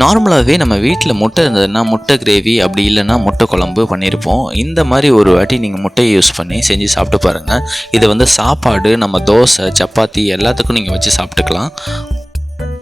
நார்மலாகவே நம்ம வீட்டில் முட்டை இருந்ததுன்னா முட்டை கிரேவி அப்படி இல்லைன்னா முட்டை குழம்பு பண்ணியிருப்போம். இந்த மாதிரி ஒரு வாட்டி நீங்கள் முட்டையை யூஸ் பண்ணி செஞ்சு சாப்பிட்டு பாருங்கள் இது வந்து சாப்பாடு நம்ம தோசை சப்பாத்தி எல்லாத்துக்கும் நீங்கள் வச்சு சாப்பிட்டுக்கலாம்.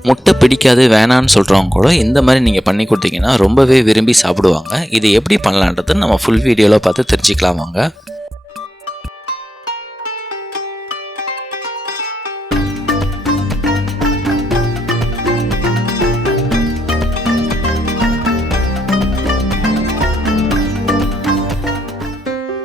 முட்டை பிடிக்காது வேணான்னு சொல்கிறவங்க கூட இந்த மாதிரி நீங்கள் பண்ணி கொடுத்தீங்கன்னா ரொம்பவே விரும்பி சாப்பிடுவாங்க. இது எப்படி பண்ணலான்றது நம்ம ஃபுல் வீடியோவில் பார்த்து தெரிஞ்சுக்கலாம் வாங்க.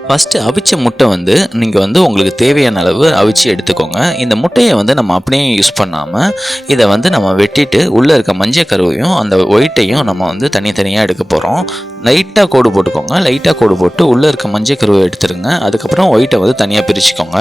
ஃபஸ்ட்டு அவிச்ச முட்டை வந்து நீங்கள் வந்து உங்களுக்கு தேவையான அளவு அவிச்சு எடுத்துக்கோங்க. இந்த முட்டையை வந்து நம்ம அப்படியே யூஸ் பண்ணாமல் இதை வந்து நம்ம வெட்டிட்டு உள்ளே இருக்க மஞ்சள் கருவையும் அந்த ஒயிட்டையும் நம்ம வந்து தனித்தனியாக எடுக்க போகிறோம் லைட்டாக கோடு போட்டுக்கோங்க. லைட்டாக கோடு போட்டு உள்ளே இருக்க மஞ்சள் கருவை எடுத்துருங்க. அதுக்கப்புறம் ஒயிட்டை வந்து தனியாக பிரிச்சுக்கோங்க.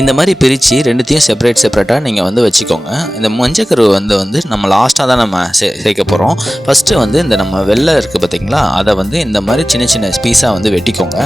இந்த மாதிரி பிரித்து ரெண்டுத்தையும் செப்பரேட் செப்பரேட்டாக நீங்கள் வந்து வச்சுக்கோங்க. இந்த மஞ்சக்கருவை வந்து வந்து நம்ம லாஸ்ட்டாக தான் நம்ம சே சேர்க்க போகிறோம் ஃபஸ்ட்டு வந்து இந்த நம்ம வெள்ளை இருக்குது பார்த்தீங்களா அதை வந்து இந்த மாதிரி சின்ன சின்ன பீஸாக வந்து வெட்டிக்கோங்க.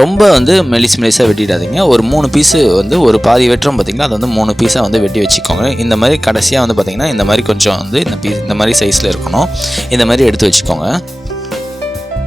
ரொம்ப வந்து மெலிஸ் மெலிஸாக வெட்டிடாதீங்க. ஒரு மூணு பீஸு வந்து ஒரு பாதி வெட்டுறோம் பார்த்திங்கன்னா அதை வந்து மூணு பீஸாக வந்து வெட்டி வச்சுக்கோங்க. இந்த மாதிரி கடைசியாக வந்து பார்த்திங்கன்னா இந்த மாதிரி கொஞ்சம் வந்து இந்த பீஸ் இந்த மாதிரி சைஸில் இருக்கணும். இந்த மாதிரி எடுத்து வச்சுக்கோங்க.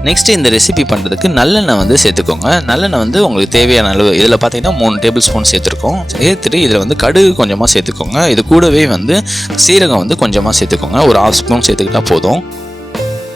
நெக்ஸ்ட் இந்த ரெசிபி பண்ணுறதுக்கு நல்லெண்ணெய் வந்து சேர்த்துக்கோங்க. நல்லெண்ணெய் வந்து உங்களுக்கு தேவையான அளவு இதில் பார்த்தீங்கன்னா மூணு டேபிள் ஸ்பூன் சேர்த்துருக்கோம். சேர்த்துட்டு இதில் வந்து கடுகு கொஞ்சமாக சேர்த்துக்கோங்க. இது கூடவே வந்து சீரகம் வந்து கொஞ்சமாக சேர்த்துக்கோங்க. ஒரு ஹாஃப் ஸ்பூன் சேர்த்துக்கிட்டா போதும்.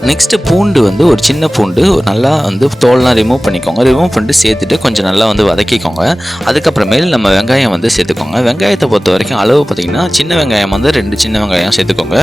நெக்ஸ்ட்டு பூண்டு வந்து ஒரு சின்ன பூண்டு நல்லா வந்து தோல்லாம் ரிமூவ் பண்ணிக்கோங்க. ரிமூவ் பண்ணிட்டு சேர்த்துட்டு கொஞ்சம் நல்லா வந்து வதக்கிக்கோங்க. அதுக்கப்புறமேல் நம்ம வெங்காயம் வந்து சேர்த்துக்கோங்க. வெங்காயத்தை பொறுத்த வரைக்கும் அளவு பார்த்திங்கன்னா சின்ன வெங்காயம் வந்து ரெண்டு சின்ன வெங்காயம் சேர்த்துக்கோங்க.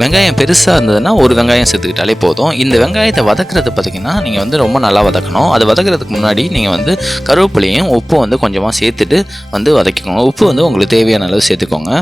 வெங்காயம் பெருசாக இருந்ததுன்னா ஒரு வெங்காயம் சேர்த்துக்கிட்டாலே போதும். இந்த வெங்காயத்தை வதக்குறது பார்த்திங்கன்னா நீங்கள் வந்து ரொம்ப நல்லா வதக்கணும். அது வதக்குறதுக்கு முன்னாடி நீங்கள் வந்து கருவேப்பிலையும் உப்பு வந்து கொஞ்சமாக சேர்த்துட்டு வந்து வதக்கிக்கோங்க. உப்பு வந்து உங்களுக்கு தேவையான அளவு சேர்த்துக்கோங்க.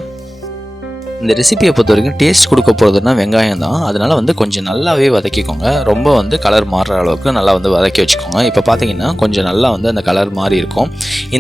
இந்த ரெசிபியை பொறுத்த வரைக்கும் டேஸ்ட் கொடுக்க போகிறதுனா வெங்காயம் தான். அதனால் வந்து கொஞ்சம் நல்லாவே வதக்கிக்கோங்க. ரொம்ப வந்து கலர் மாறுற அளவுக்கு நல்லா வந்து வதக்கி வச்சுக்கோங்க. இப்போ பார்த்தீங்கன்னா கொஞ்சம் நல்லா வந்து அந்த கலர் மாறி இருக்கும்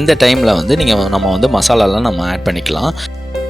இந்த டைமில் வந்து நீங்கள் நம்ம வந்து மசாலாலாம் நம்ம ஆட் பண்ணிக்கலாம்.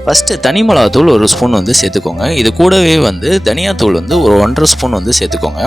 ஃபஸ்ட்டு தனி மிளகாத்தூள் ஒரு ஸ்பூன் வந்து சேர்த்துக்கோங்க. இது கூடவே வந்து தனியாத்தூள் வந்து ஒரு ஒன்றரை ஸ்பூன் வந்து சேர்த்துக்கோங்க.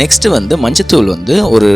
நெக்ஸ்ட்டு வந்து மஞ்சத்தூள் வந்து ஒரு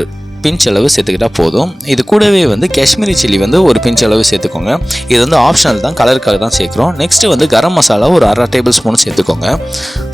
பிஞ்ச் அளவு சேர்த்துக்கிட்டா போதும். இது கூடவே வந்து காஷ்மீரி சில்லி வந்து ஒரு பிஞ்ச் அளவு சேர்த்துக்கோங்க. இது வந்து ஆப்ஷனல் தான் கலருக்காக தான் சேர்க்குறோம். நெக்ஸ்ட்டு வந்து கரம் மசாலா ஒரு அரை டேபிள் ஸ்பூன் சேர்த்துக்கோங்க.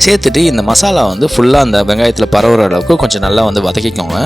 சேர்த்துட்டு இந்த மசாலா வந்து ஃபுல்லாக அந்த வெங்காயத்தில் பரவுற அளவுக்கு கொஞ்சம் நல்லா வந்து வதக்கிக்கோங்க.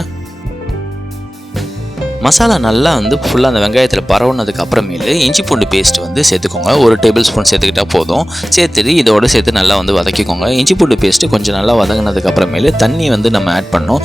மசாலா நல்லா வந்து ஃபுல்லாக அந்த வெங்காயத்தில் பரவுனதுக்கு அப்புறமேலு இஞ்சி பூண்டு பேஸ்ட் வந்து சேர்த்துக்கோங்க. ஒரு டேபிள் ஸ்பூன் சேர்த்துக்கிட்டா போதும். சேர்த்துட்டு இதோட சேர்த்து நல்லா வந்து வதக்கிக்கோங்க. இஞ்சி பூண்டு பேஸ்ட்டு கொஞ்சம் நல்லா வதங்கினதுக்கு அப்புறமேலு தண்ணி வந்து நம்ம ஆட் பண்ணோம்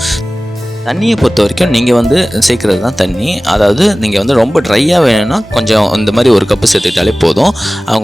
தண்ணியை பொறுத்த வரைக்கும் நீங்கள் வந்து சேர்க்குறது தான் தண்ணி. அதாவது நீங்கள் வந்து ரொம்ப ட்ரையாக வேணும்னா கொஞ்சம் இந்த மாதிரி ஒரு கப்பு சேர்த்துக்கிட்டாலே போதும்.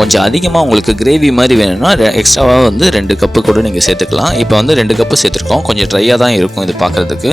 கொஞ்சம் அதிகமாக உங்களுக்கு கிரேவி மாதிரி வேணும்னா எக்ஸ்ட்ராவாக வந்து ரெண்டு கப்பு கூட நீங்கள் சேர்த்துக்கலாம். இப்போ வந்து ரெண்டு கப்பு சேர்த்துருக்கோம். கொஞ்சம் ட்ரையாக தான் இருக்கும் இது பார்க்குறதுக்கு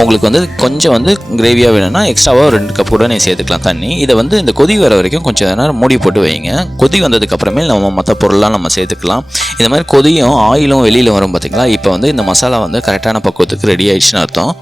உங்களுக்கு வந்து கொஞ்சம் வந்து கிரேவியாக வேணும்னா எக்ஸ்ட்ராவாக ரெண்டு கப்பு கூட நீங்கள் சேர்த்துக்கலாம் தண்ணி. இதை வந்து இந்த கொதி வர வரைக்கும் கொஞ்சம் நேரம் மூடி போட்டு வைங்க. கொதி வந்ததுக்கப்புறமே நம்ம மற்ற பொருளாக நம்ம சேர்த்துக்கலாம். இந்த மாதிரி கொதியும் ஆயிலும் வெளியில் வரும் பார்த்தீங்களா இப்போ வந்து இந்த மசாலா வந்து கரெக்டான பக்குவத்துக்கு ரெடி ஆயிடுச்சுன்னு அர்த்தம்.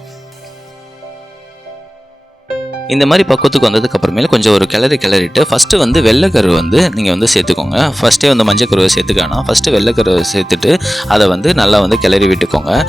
இந்த மாதிரி பக்குவத்துக்கு வந்ததுக்கு அப்புறமேல கொஞ்சம் ஒரு கிளறி கிளறிட்டு ஃபஸ்ட்டு வந்து வெள்ளைக்கரு வந்து நீங்கள் வந்து சேர்த்துக்கோங்க. ஃபஸ்ட்டே வந்து மஞ்சள் கருவை சேர்த்துக்கானா ஃபஸ்ட்டு வெள்ளைக்கருவை சேர்த்துட்டு அதை வந்து நல்லா வந்து கிளறி விட்டுக்கோங்க.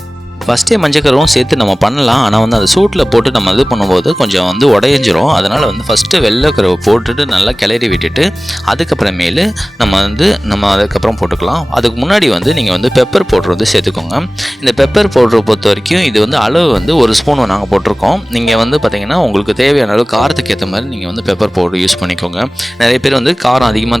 ஃபஸ்ட்டே மஞ்சக்கருவும் சேர்த்து நம்ம பண்ணலாம். ஆனால் வந்து அந்த சூட்டில் போட்டு நம்ம இது பண்ணும்போது கொஞ்சம் வந்து உடையஞ்சிரும். அதனால் வந்து ஃபஸ்ட்டு வெள்ளைக்கருவை போட்டுட்டு நல்லா கிளறி விட்டுட்டு அதுக்கப்புறமேலு நம்ம வந்து நம்ம அதுக்கப்புறம் போட்டுக்கலாம். அதுக்கு முன்னாடி வந்து நீங்கள் வந்து பெப்பர் பவுட்ரு வந்து சேர்த்துக்கோங்க. இந்த பெப்பர் பவுட்ரு பொறுத்த வரைக்கும் இது வந்து அளவு வந்து ஒரு ஸ்பூன் நாங்கள் போட்டிருக்கோம். நீங்கள் வந்து பார்த்தீங்கன்னா உங்களுக்கு தேவையான அளவு காரத்துக்கு ஏற்ற மாதிரி நீங்கள் வந்து பெப்பர் பவுடர் யூஸ் பண்ணிக்கோங்க. நிறைய பேர் வந்து காரம் அதிகமாக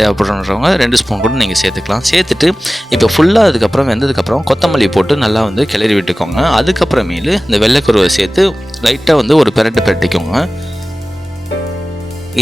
தேவைப்படுறவங்க ரெண்டு ஸ்பூன் கூட நீங்கள் சேர்த்துக்கலாம். சேர்த்துட்டு இப்போ ஃபுல்லாக அதுக்கப்புறம் வெந்ததுக்கப்புறம் கொத்தமல்லி போட்டு நல்லா வந்து கிளறி விட்டுக்கோங்க. வச்சுக்கோங்க அதுக்கப்புறமேலு இந்த வெள்ளைக்குருவை சேர்த்து லைட்டாக வந்து ஒரு பெரட்டு பெரட்டிக்கோங்க.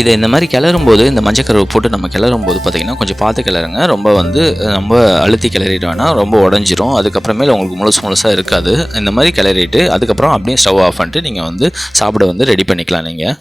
இதை இந்த மாதிரி கிளறும் போது இந்த மஞ்சக்கருவை போட்டு நம்ம கிளறும் போது பார்த்திங்கன்னா கொஞ்சம் பார்த்து கிளறுங்க. ரொம்ப வந்து ரொம்ப அழுத்தி கிளறிட வேணாம். ரொம்ப உடஞ்சிரும். அதுக்கப்புறமேல உங்களுக்கு முழுசு முழுசாக இருக்காது. இந்த மாதிரி கிளறிட்டு அதுக்கப்புறம் அப்படியே ஸ்டவ் ஆஃப் பண்ணிட்டு நீங்கள் வந்து சாப்பிட வந்து ரெடி பண்ணிக்கலாம் நீங்கள்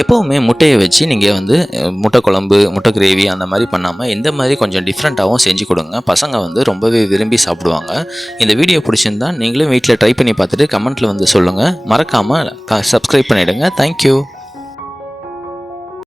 எப்போவுமே முட்டையை வச்சு நீங்கள் வந்து முட்டை குழம்பு முட்டை கிரேவி அந்த மாதிரி பண்ணாமல் இந்த மாதிரி கொஞ்சம் டிஃப்ரெண்ட்டாகவும் செஞ்சு கொடுங்க. பசங்க வந்து ரொம்பவே விரும்பி சாப்பிடுவாங்க. இந்த வீடியோ பிடிச்சிருந்தா நீங்களும் வீட்டில் ட்ரை பண்ணி பார்த்துட்டு கமெண்ட்டில் வந்து சொல்லுங்கள் மறக்காமல் சப்ஸ்கிரைப் பண்ணிவிடுங்க தேங்க்யூ